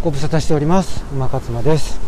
ご無沙汰しております。馬勝間です、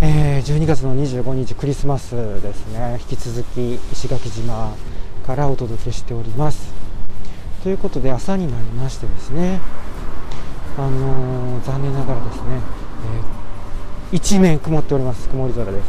えー、12月の25日クリスマスですね。引き続き石垣島からお届けしております。ということで朝になりましてですね。あのー、残念ながらですね、えー、一面曇っております。曇り空です。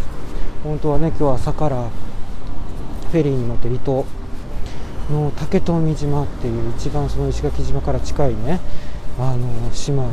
本当はね今日朝からフェリーに乗って離島の竹富島っていう一番その石垣島から近いねあの島に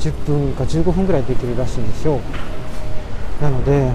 10分か15分ぐらいできるらしいんですよ。なので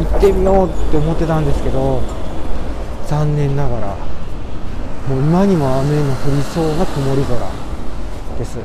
行ってみようって思ってたんですけど残念ながらもう今にも雨の降りそうな曇り空です。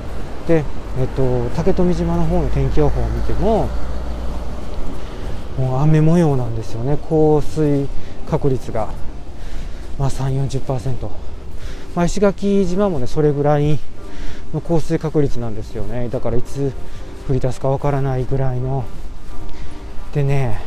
でえっと竹富島の方の天気予報を見てももう雨模様なんですよね。降水確率が。まあ3 4 0まあ、石垣島もねそれぐらいの降水確率なんですよね。だからいつ降り出すかわからないぐらいの。でね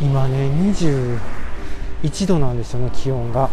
今ね21度なんですよね気温が。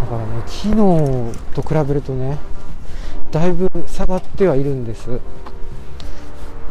だからね昨日と比べるとねだいぶ下がってはいるんです。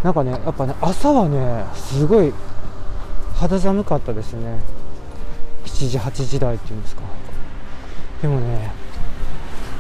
なんかねやっぱね朝はねすごい肌寒かったですね。7時8時台っていうんですか。でもね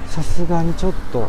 さすがにちょっと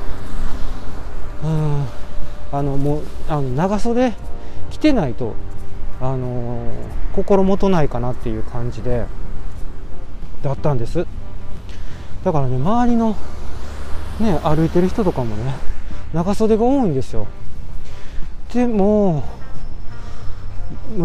うんあのもうあの長袖着てないとあのー、心もとないかなっていう感じでだったんです。だからね周りのね歩いてる人とかもね長袖が多いんですよ。でも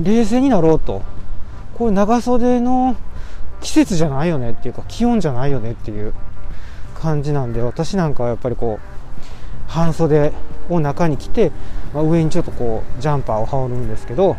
冷静になろうと。こういう長袖の季節じゃないよねっていうか気温じゃないよねっていう感じなんで私なんかはやっぱりこう半袖を中に着て、まあ、上にちょっとこうジャンパーを羽織るんですけど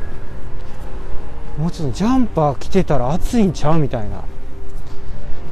もうちょっとジャンパー着てたら暑いんちゃうみたいなっ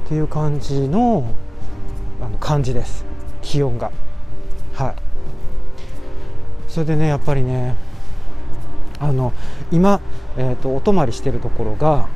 ていう感じのあの感じです。気温が。はい。それでねやっぱりねあの今、えーとお泊まりしてるところが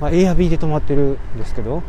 まあ、エアビーで泊まってるんですけど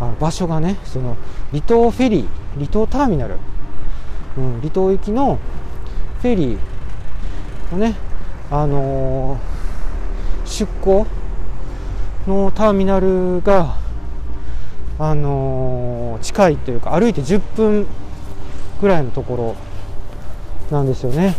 あの場所がねその離島フェリー離島ターミナル、うん、離島行きのフェリーのねあのー、出港のターミナルがあのー、近いというか歩いて10分ぐらいのところなんですよね。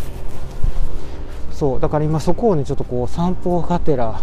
そうだから今そこをねちょっとこう散歩がてら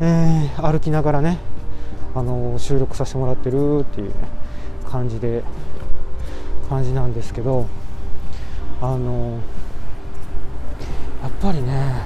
えー、歩きながらね、あの、収録させてもらってるっていう、ね、感じで感じなんですけどあの、やっぱりね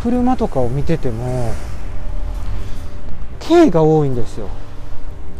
車とかを見てても軽が多いんですよ。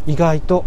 意外と。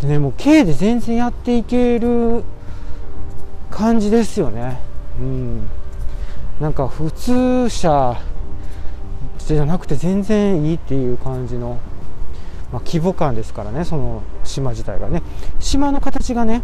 でねもう軽で全然やっていける感じですよね。うん。なんか普通車じゃなくて全然いいっていう感じの、まあ、規模感ですからねその島自体がね。島の形がね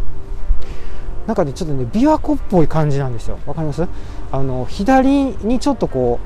なんかねちょっとね琵琶湖っぽい感じなんですよ。わかります？あの左にちょっとこ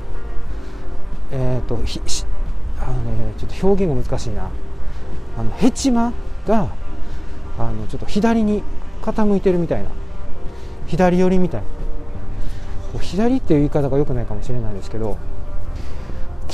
うえっ、ー、とひあのねちょっと表現が難しいな。あのヘチマがあのちょっと左に傾いてるみたいな。左寄りみたいな。左っていう言い方が良くないかもしれないですけど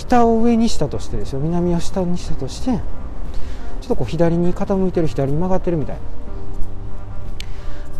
北を上にしたとしてですよ。南を下にしたとしてちょっとこう左に傾いてる左に曲がってるみたいな。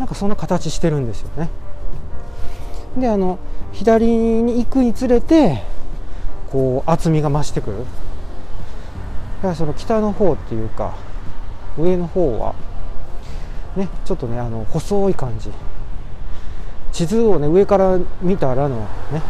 なんかそんな形してるんですよね。であの左に行くにつれてこう厚みが増してくる。だからその北の方っていうか上の方はねちょっとねあの細い感じ。地図をね上から見たらのね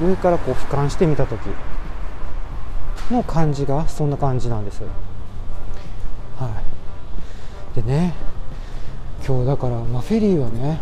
上からこう俯瞰してみた時。の感じがそんな感じなんです。はい、でね今日だから、まあ、フェリーはね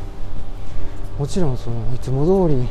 もちろんそのいつも通り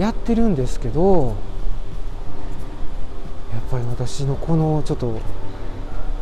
やってるんですけどやっぱり私のこのちょっと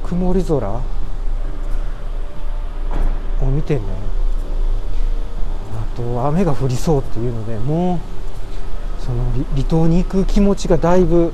曇り空を見てねあと雨が降りそうっていうのでもうその離島に行く気持ちがだいぶ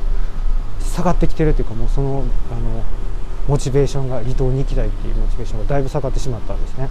下がってきてるというかもうそのあのモチベーションが離島に行きたいっていうモチベーションがだいぶ下がってしまったんですね。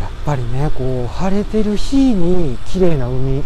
やっぱりねこう晴れてる日に綺麗な海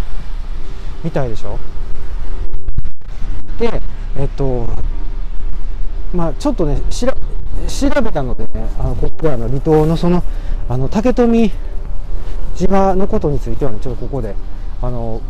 みたいでしょ？でえっとまあちょっとねしら調べたのでねあのここであの離島のそのあの竹富島のことについてはねちょっとここであの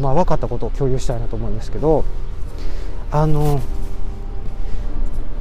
まあ分かったことを共有したいなと思うんですけどあの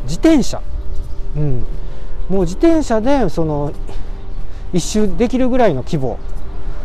自転車、うん、もう自転車でその一周できるぐらいの規模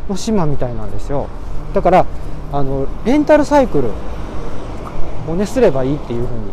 の島みたいなんですよ。だからあのレンタルサイクルをねすればいいっていうふうに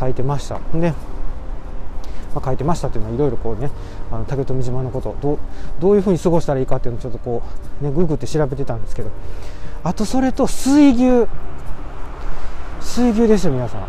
書いてました。で、まあ、書いてましたっていうのはいろいろこうねあの竹富島のことどどういうふうに過ごしたらいいかっていうのをちょっとこうねググって調べてたんですけど。あとそれと水牛。水牛ですよ皆さん。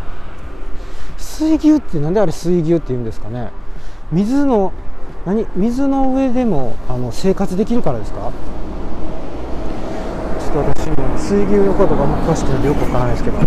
水牛ってなんであれ水牛って言うんですかね？水の何？水の上でもあの生活できるからですか？ちょっと私も水牛のことが詳しくてよくわからないですけど。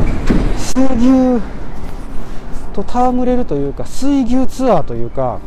水牛と戯れるというか水牛ツアーというか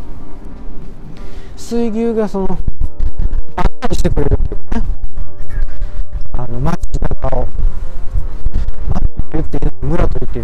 水牛がそのあったりしてくれるっていうね。あの街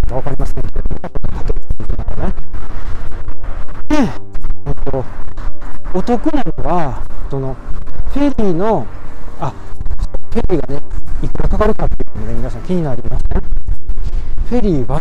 か分かりません。けど村とかねで、えっと、お得なのはそのフェリーのあフェリーがねいくらかかるかっていうのね皆さん気になりますねフェリーは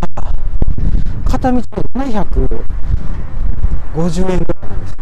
片道750円ぐらいなんです。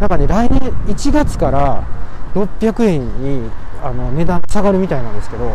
だかね来年1月から600円にあの値段下がるみたいなんですけど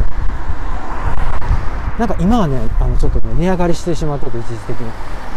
なんか今はねあのちょっとね値上がりしてしまってて一時的に。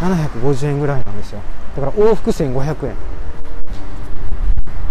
750円ぐらいなんですよ。だから往復1500円。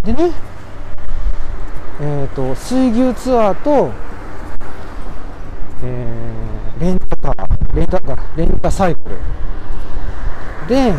でねえっ、ー、と水牛ツアーと、えー、レンタカー。レンタカーレンタサイクル。で、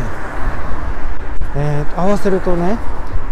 えー、合わせるとね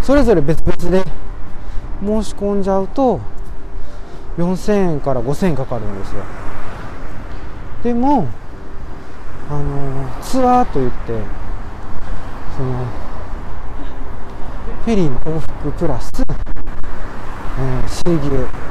それぞれ別々で申し込んじゃうと4000円から5000円かかるんですよ。でもあのツアーといってそのフェリーの往復プラス、えー、水牛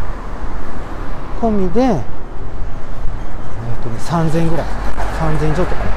込みで、えーとね、3000円ぐらい。3000円ちょっとかな。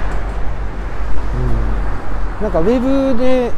うん。なんかウェブで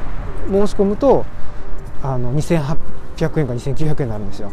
申し込むとあの2800円か2900円になるんですよ。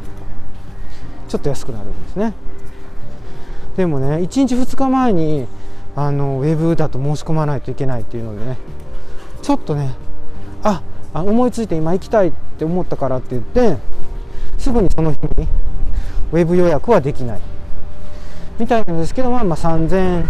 ちょっと安くなるんですね。でもね1日2日前にあのウェブだと申し込まないといけないっていうのでねちょっとねああ思いついて今行きたいって思ったからって言ってすぐにその日にウェブ予約はできないみたいなんですけどまあまあ3300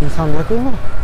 円300円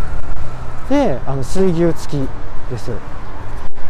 であの水牛付きです。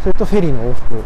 それとフェリーの往復。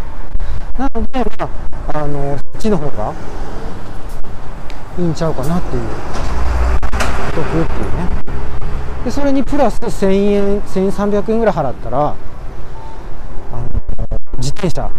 なので、まあ、あのそっちの方がいいんちゃうかなっていう。お得っていうね。でそれにプラス1000円1300円ぐらい払ったらあの自転車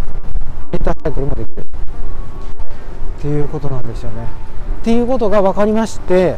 レンタサイクルもできる。っていうことなんですよね。っていうことが分かりまして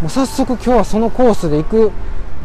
もう早速今日はそのコースで行く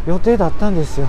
予定だったんですよ。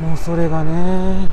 もうそれがね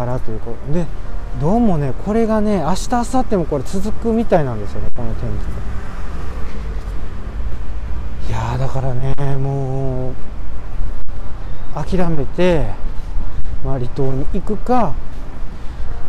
がらということでどうもねこれがね明日明後日もこれ続くみたいなんですよねこの天気いやだからねもう諦めて、まあ、離島に行くか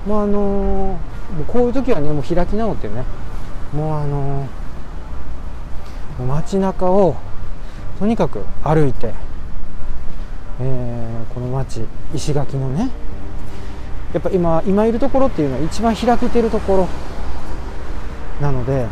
まああのもうこういう時はねもう開き直ってねもうあの街中をとにかく歩いて、えー、この街石垣のねやっぱ今今いるところっていうのは一番開けてるところなので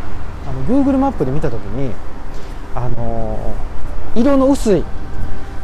あの Google マップで見た時にあの色の薄い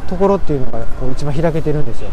ところっていうのがこう一番開けてるんですよ。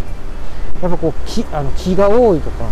やっぱこう木あの木が多いとか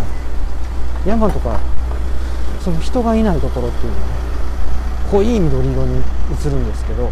山とかその人がいないところっていうのはね濃い緑色に映るんですけど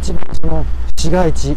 一番その市街地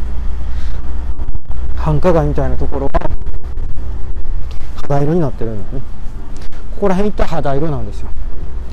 繁華街みたいなところは肌色になってるんだね。ここら辺行ったら肌色なんですよ。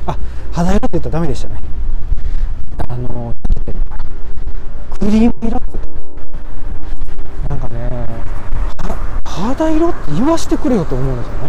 あ肌色って言ったらダメでしたね。あのクリーム色なんかね肌色って言わしてくれよと思うんですよね。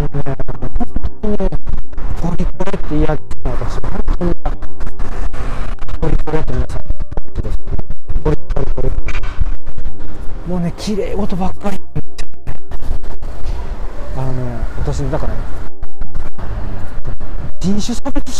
ね本当にねポリポリって嫌です私は本当にポリポリって皆さんポリポリポリ。もうね綺麗事ばっかり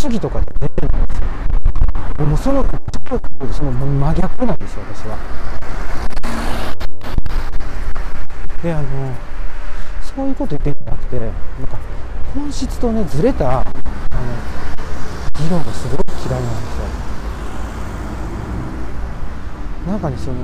主義とかって出てないんですよもうそのその真逆なんですよ私は。であのそういうこと言ってんじゃなくてなんか本質とねずれたあの議論がすごい嫌いなんですよ。なんかねその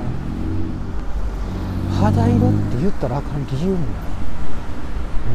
肌色って言ったらあかん理由もも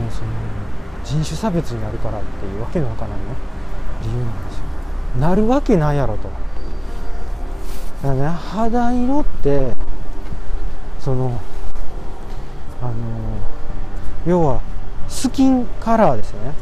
うその人種差別になるからっていうわけのわからないね。理由なんですよ。なるわけないやろと。だからね肌色ってそのあの要はスキンカラーですね。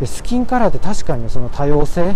でスキンカラーって確かにその多様性。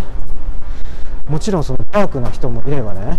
もちろんそのダークな人もいればね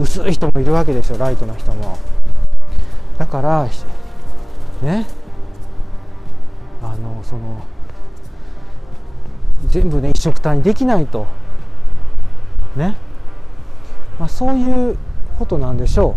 薄い人もいるわけですよライトな人も。だからね。あのその全部ね一色体にできないと。ね、まあ、そういうことなんでしょ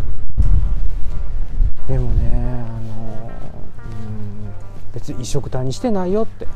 う。でもねあの、うん、別に一色体にしてないよって、う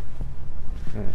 ん、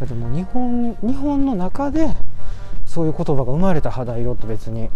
だってもう日本日本の中でそういう言葉が生まれた肌色って別に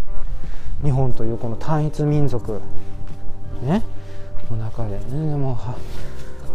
日本というこの単一民族ね。の中でね。でも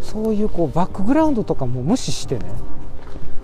うそういうこうバックグラウンドとかも無視してね。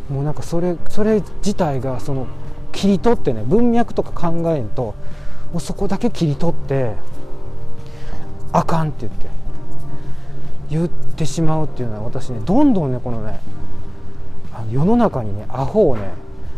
もうなんかそれそれ自体がその切り取ってね文脈とか考えんともうそこだけ切り取ってあかんって言って言ってしまうっていうのは私ねどんどんねこのねあの世の中にねアホをね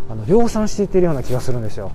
あの量産していってるような気がするんですよ。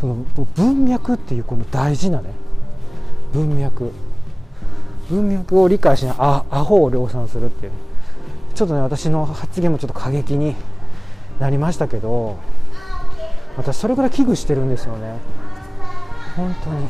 その文脈っていうこの大事なね文脈。文脈を理解しないあアホを量産するっていう、ちょっとね私の発言もちょっと過激になりましたけど私それぐらい危惧してるんですよね。本当に。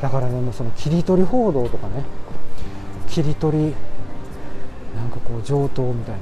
だからねもうその切り取り報道とかね。切り取りなんかこう上等みたいな。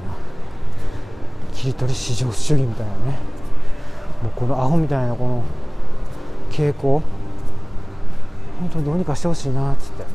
切り取り至上主義みたいなね。もうこのアホみたいなこの傾向。本当にどうにかしてほしいなっつって。っ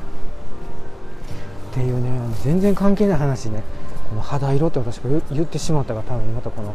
ていうね全然関係ない話ね。この肌色って私が言ってしまったがためにまたこの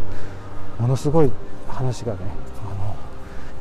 ものすごい話がねあの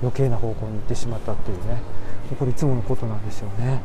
余計な方向に行ってしまったっていうね。これいつものことなんですよね。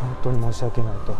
本当に申し訳ないと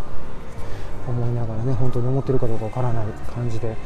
思いながらね本当に思ってるかどうかわからない感じで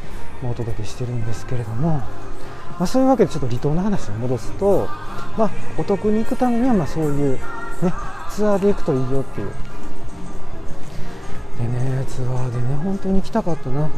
お届けしてるんですけれども、まあ、そういうわけでちょっと離島の話に戻すと、まあ、お得に行くためにはまそういう、ね、ツアーで行くといいよっていうでねツアーでね本当に行きたかったな。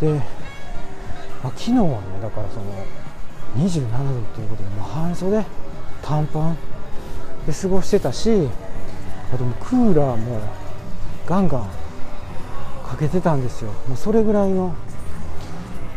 で、まあ、昨日はねだからその27度っていうことで、まあ、半袖短パンで過ごしてたしあともクーラーもガンガンかけてたんですよ。もうそれぐらいの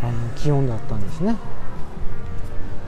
あの気温だったんですね。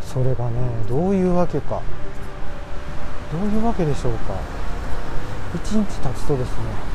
それがねどういうわけか。どういうわけでしょうか。1日経つとですね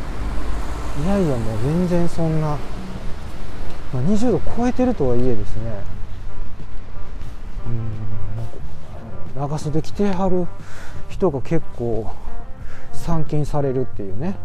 いやいやもう全然そんな、まあ、20度超えてるとはいえですね。うん長袖着てはる人が結構散見されるっていうね。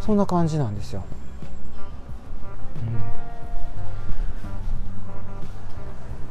そんな感じなんですよ、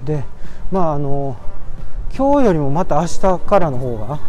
うん、でまああの今日よりもまた明日からの方が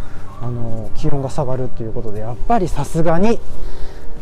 あの気温が下がるっていうことでやっぱりさすがに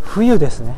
冬ですね。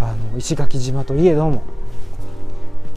あの石垣島といえども。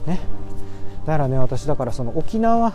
ね。だからね私だからその沖縄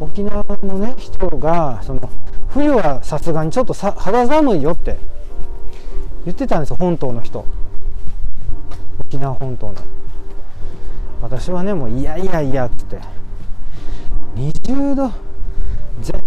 沖縄のね人がその冬はさすがにちょっとさ肌寒いよって言ってたんですよ本島の人。沖縄本島の。私はねもういやいやいやっつって。20度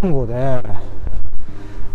前後で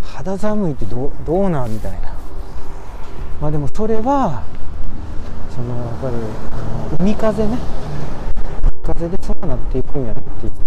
肌寒いってどどうなんみたいな。まあでもそれはそのやっぱり海風ね風でそうなっていくんやっていうこ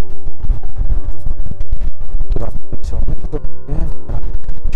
とだったんでしょうね。ね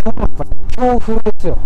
今日もやっぱり強風ですよ。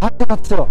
風が強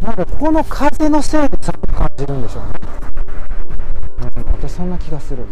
い。なんかこの風のせいで寒く感じるんでしょうね。うん、私そんな気がする。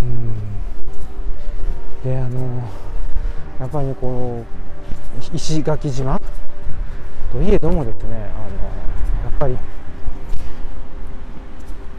うん。で、あの、やっぱりね、こう、石垣島？といえどもですね、あの、やっぱり、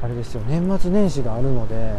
あれですよ年末年始があるので、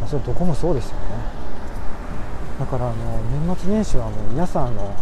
まあ、それどこもそうですよね。だからあの年末年始はもう皆さんの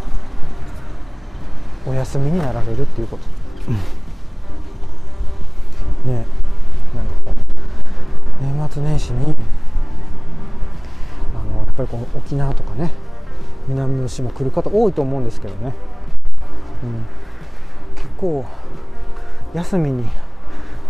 お休みになられるっていうこと、うん、ね。なんかこう年末年始にあのやっぱりこの沖縄とかね南の島来る方多いと思うんですけどね、うん、結構休みに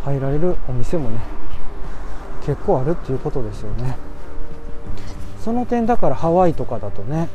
入られるお店もね結構あるっていうことですよね。その点だからハワイとかだとね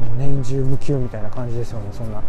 もう年中無休みたいな感じですよね。そんな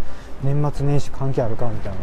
年末年始関係あるかみたいな。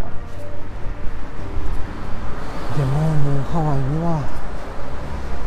でももうハワイには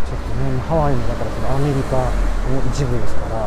ちょっとねハワイもだからそのアメリカの一部ですから。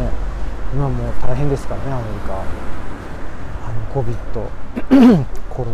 ね。今もう大変ですからねアメリカ。あの COVID コロ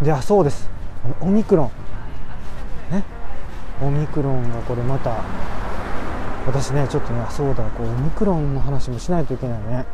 ナ。であそうです。あのオミクロン。ね。オミクロンがこれまた私ねちょっとねそうだこうオミクロンの話もしないといけないね。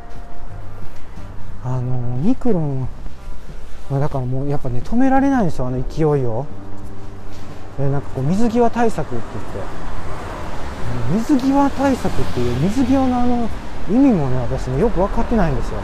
あのオミクロン。だからもうやっぱね止められないんですよあの勢いを。でなんかこう水際対策って言って。水際対策っていう水際のあの意味もね私ねよく分かってないんですよ。うん。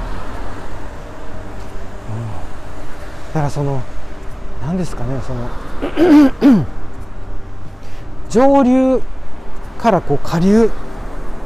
だからその何ですかねその 上流からこう下流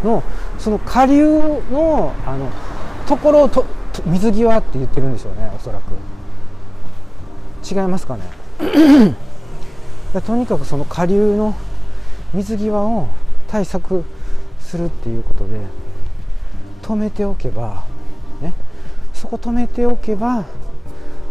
のその下流のあのところをと水際って言ってるんでしょうねおそらく。違いますかね？とにかくその下流の水際を対策するっていうことで止めておけばねそこ止めておけば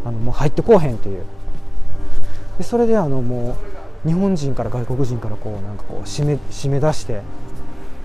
あのもう入ってこうへんっていう。でそれであのもう日本人から外国人からこうなんかこう締め締め出して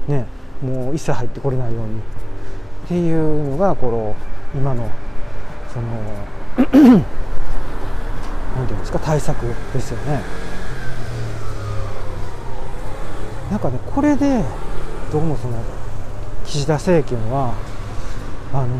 ねもう一切入ってこれないように。っていうのがこの今のその 何て言うんですか対策ですよね。なんかねこれでどうもその岸田政権はあの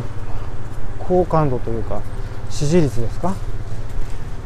好感度というか支持率ですか？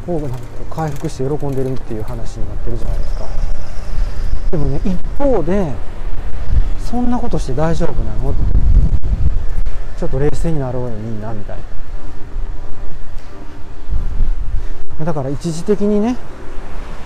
をなんか回復して喜んでるっていう話になってるじゃないですか。でもね一方でそんなことして大丈夫なの？ってちょっと冷静になろうよみんなみたいな。だから一時的にね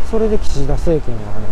それで岸田政権はあの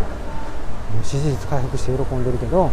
支持率回復して喜んでるけど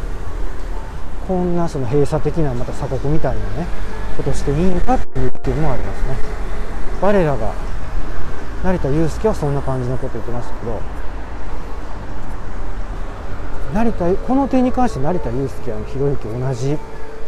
こんなその閉鎖的なまた鎖国みたいなねことしていいんかっていうっていうのもありますね。我らが成田悠輔はそんな感じのこと言ってましたけど成田この点に関して成田悠輔はひろゆき同じ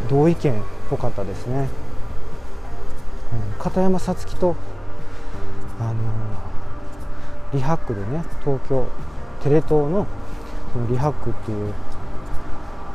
同意見っぽかったですね、うん、片山さつきとあのリハックでね東京テレ東のそのリハックっていう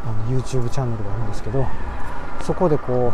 あの YouTube チャンネルがあるんですけどそこでこう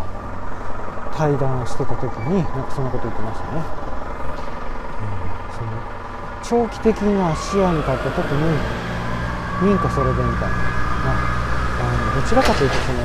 対談してた時になんかそんなこと言ってましたね、うん、その長期的な視野に立った時に認可それでみたいな、まあ、あのどちらかというとその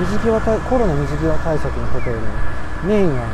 水際対コロナ水際対策のことよりもメインは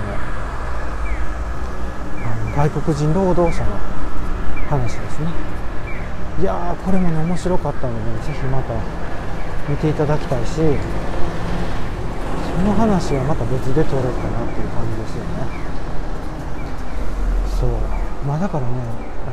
あの外国人労働者の話ですね。いやーこれもね面白かったので、ぜひまた見ていただきたいしこの話はまた別で撮ろうかなっていう感じですよね。そう。まあだからねあ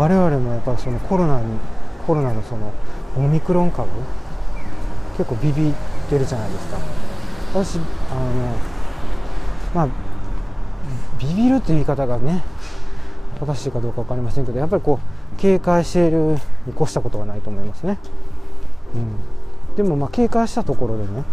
の我々もやっぱそのコロナにコロナのそのオミクロン株結構ビビってるじゃないですか。私あのまあビビるっていう言い方がね正しいかどうか分かりませんけどやっぱりこう警戒しているに越したことはないと思いますね、うん、でもまあ警戒したところでね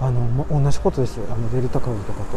あの、ま、同じことですよ。あのデルタ株とかと、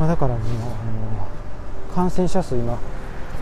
まあ、だからねあの感染者数今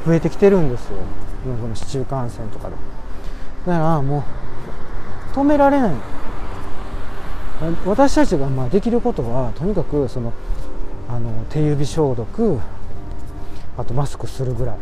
増えてきてるんですよ。この市中感染とかで。だからもう止められない。私たちがまあできることはとにかくそのあの手指消毒あとマスクするぐらい、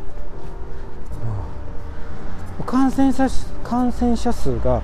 感染者感染者数が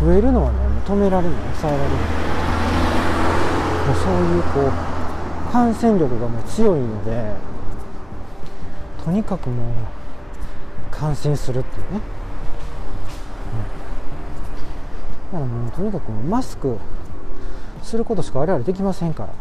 増えるのはね止められない抑えられない。もうそういうこう感染力がもう強いのでとにかくもう感染するっていうね、うん、だからもうとにかくマスクすることしか我々できませんから。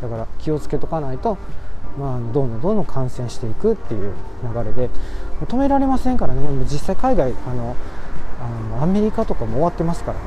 だから気をつけとかないと、まあ、どんどんどんどん感染していくっていう流れで止められませんからね。実際海外あのあのアメリカとかも終わってますからね。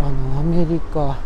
あのアメリカ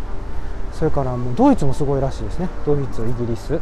それからもうドイツもすごいらしいですね。ドイツイギリス、ま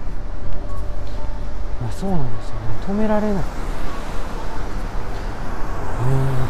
あ、そうなんですよね。止められない、ね、や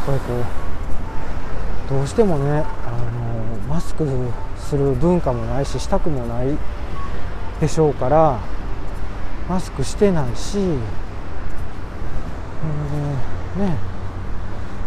っぱりこうどうしてもねあのマスクする文化もないししたくもない。でしょうからマスクしてないし、えー、ね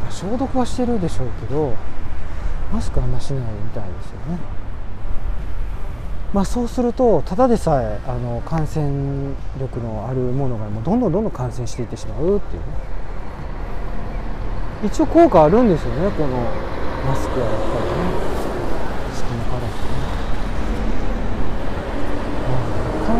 消毒はしてるでしょうけどマスクあんましないみたいですよね。まあ、そうするとただでさえあの感染力のあるものがもうどんどんどんどん感染していってしまうっていうね一応効果あるんですよねこのマスクはやっぱりね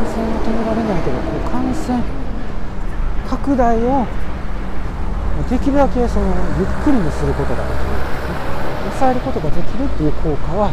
染を止められないけどこう感染拡大をできるだけそのゆっくりにすることができる、抑えることができるっていう効果は、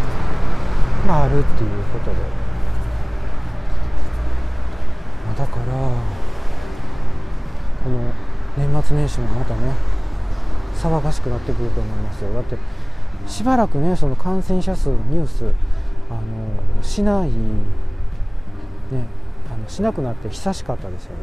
まあ、あるっていうことで、まあ、だからこの年末年始もまたね騒がしくなってくると思いますよだってしばらくねその感染者数のニュースあのしないねあのしなくなって久しかったですよね。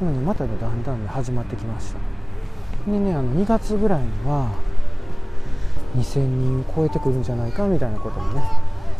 でもねまたねだんだんね始まってきました。でねあの2月ぐらいには2000人超えてくるんじゃないかみたいなこともね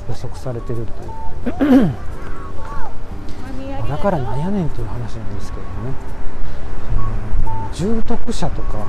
予測されてるっていう。だからなんやねんっていう話なんですけどね。重篤者とか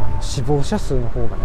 あの死亡者数の方がね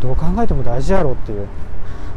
どう考えても大事やろっていう。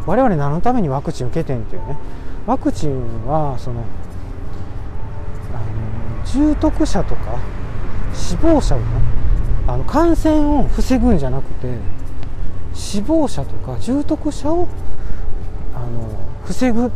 我々何のためにワクチン受けてんっていうねワクチンはそのあの重篤者とか死亡者をねあの感染を防ぐんじゃなくて死亡者とか重篤者をあの防ぐ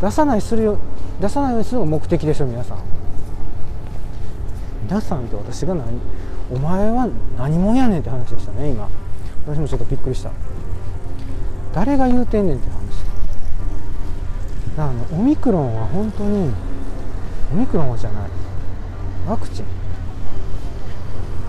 出さないするよ出さないようにするのが目的でしょ皆さん。皆さんって私が何お前は何者やねんって話でしたね今。私もちょっとびっくりした。誰が言うてんねんって話だからオミクロンは本当にオミクロンじゃない。ワクチン。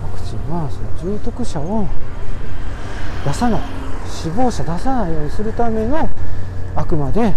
ワクチンはその重篤者を出さない。死亡者出さないようにするためのあくまで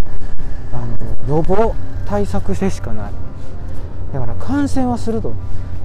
あの予防対策でしかない。だから感染はすると。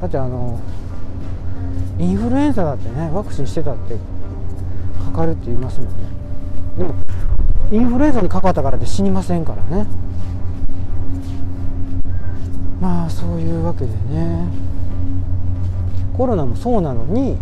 だってあのインフルエンザだってねワクチンしてたってかかるって言いますもんね。でもインフルエンザにかかったからで死にませんからね。まあそういうわけでね。コロナもそうなのに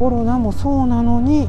コロナもそうなのに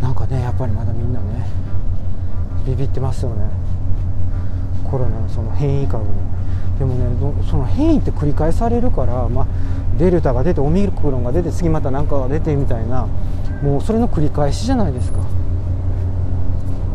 なんかねやっぱりまだみんなねビビってますよね。コロナのその変異株に。でもねその変異って繰り返されるから、まあ、デルタが出てオミクロンが出て次また何かが出てみたいなもうそれの繰り返しじゃないですか。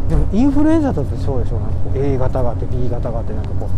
でもインフルエンザだってそうでしょうなんかこう A 型があって B 型があってなんかこう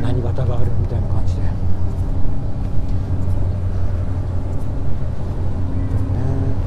何型があるみたいな感じで、ね、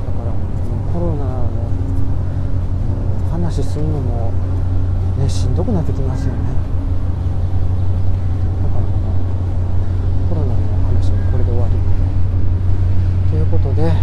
だからコロナの話するのもねしんどくなってきますよね。だからコロナの話もこれで終わり。ということで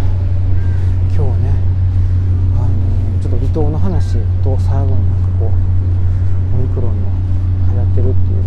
今日ね話と最後になんかこうオミクロンの流行ってるっていう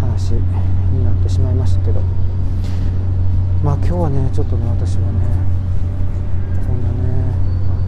話になってしまいましたけど。まあ今日はねちょっとね私はねこんなね、まあ、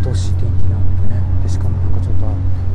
鬱陶しい天気なんでね。でしかもなんかちょっと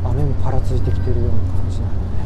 雨もぱらついてきてるような感じなので、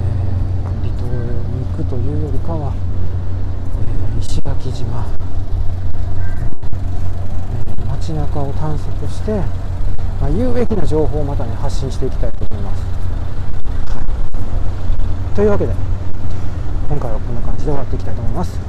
えー、離島に行くというよりかは、えー、石垣島、街中を探索して、まあ、有益な情報をまたね発信していきたいと思います。はい、というわけで今回はこんな感じで終わっていきたいと思います。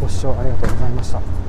ご視聴ありがとうございました。